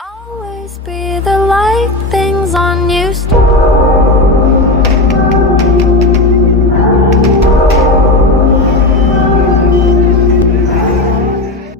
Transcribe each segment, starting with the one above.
always be the light things on to.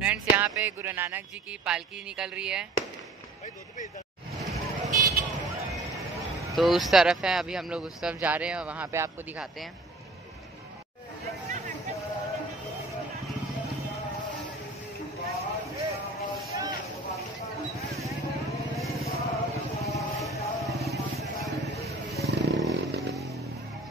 Friends यहाँ पे गुरु नानक जी की पालकी निकल रही है तो उस तरफ़ है, अभी हम लोग उस तरफ़ जा रहे हैं और वहाँ पे आपको दिखाते हैं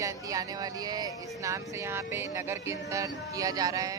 जयंती आने वाली है। इस नाम से यहाँ पे नगर कीर्तन किया जा रहा है।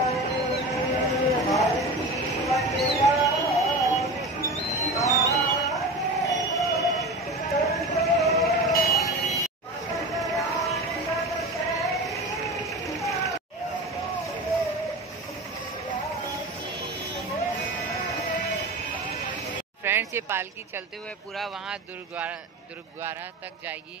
फ्रेंड्स से पालकी चलते हुए पूरा वहाँ दुर्गवारा दुर्गवारा तक जाएगी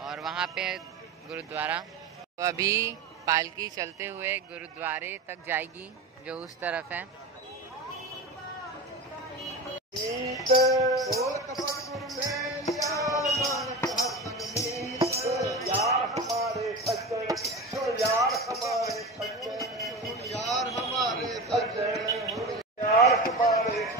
और वहाँ पे गुरुद्वारा। तो अभी पालकी चलते हुए गुरुद्वारे तक जाएगी, जो उस तरफ़ है।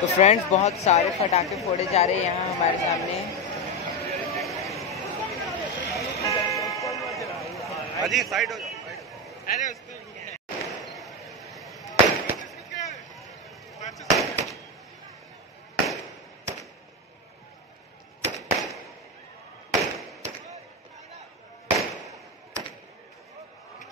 तो फ्रेंड्स बहुत सारे फटाखे फोड़े जा रहे हैं यहाँ हमारे सामने। अजी साइड हो अरे उसको